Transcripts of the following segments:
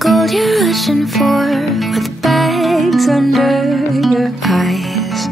searching for with bags under your eyes.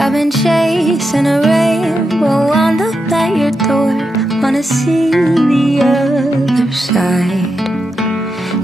I've been chasing a rainbow wound up at your door. Wanna see the other side.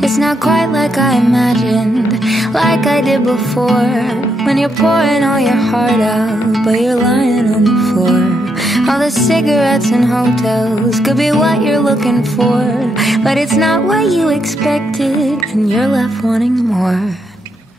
It's not quite like I imagined, like I did before. When you're pouring all your heart out, but you're lying on the floor. All the cigarettes and hotels could be what you're looking for, but it's not what you expected, and you're left wanting more.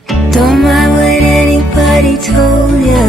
Don't mind what anybody told ya.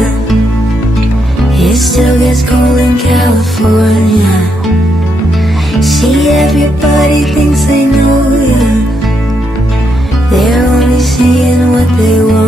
It still gets cold in California. See, everybody thinks they know ya. They're only seeing what they wanna.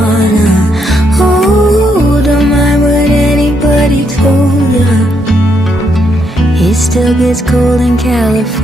Still gets cold in California.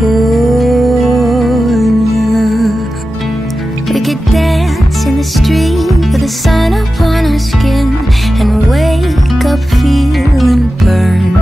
We could dance in the street with the sun upon our skin and wake up feeling burned.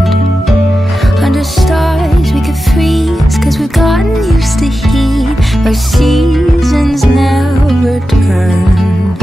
Under stars, we could freeze cause we've gotten used to heat where seasons never turn.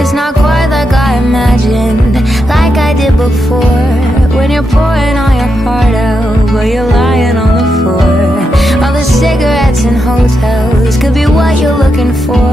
It's not quite like I imagined, like I did before. When you're pouring all your heart out, what you're looking for,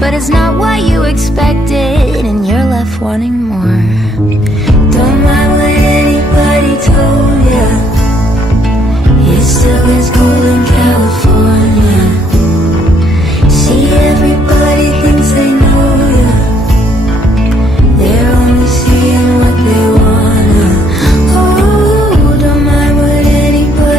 but it's not what you expected, and you're left wanting more.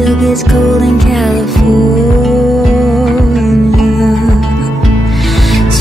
Still gets cold in California.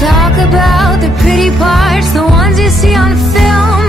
Talk about the pretty parts, the ones you see on film.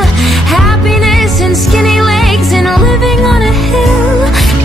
Happiness and skinny legs and living on a hill.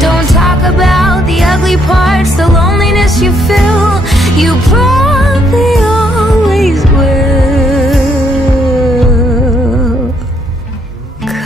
Don't talk about the ugly parts, the loneliness you feel. You probably always will.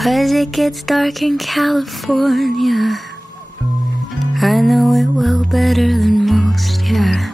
Cause it gets dark in California. Better than most, yeah.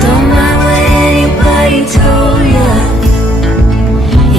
Don't mind what anybody told ya.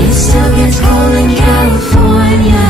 It still gets cold in California.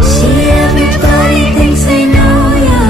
See, everybody thinks they know ya.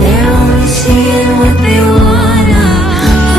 They're only seeing what they wanna.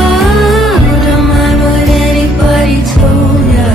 Oh, don't mind what anybody told ya.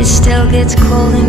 It still gets cold in